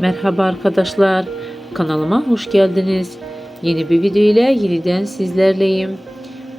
Merhaba arkadaşlar, kanalıma hoş geldiniz. Yeni bir video ile yeniden sizlerleyim.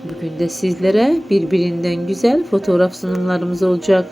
Bugün de sizlere birbirinden güzel fotoğraf sunumlarımız olacak.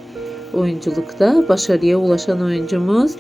Oyunculukta başarıya ulaşan oyuncumuz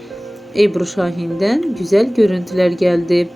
Ebru Şahin'den güzel görüntüler geldi.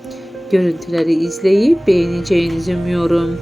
Görüntüleri izleyip beğeneceğinizi umuyorum.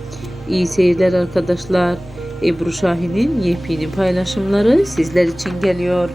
İyi seyirler arkadaşlar. Ebru Şahin'in yepyeni paylaşımları sizler için geliyor.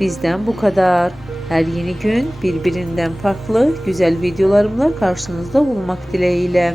Bizden bu kadar. Her yeni gün birbirinden farklı güzel videolarımla karşınızda olmak dileğiyle.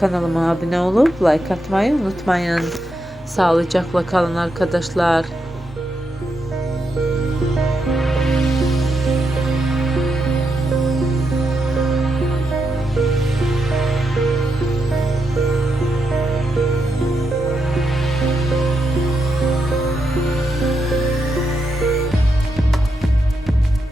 Kanalıma abone olup like atmayı unutmayın. Sağlıcakla kalın arkadaşlar.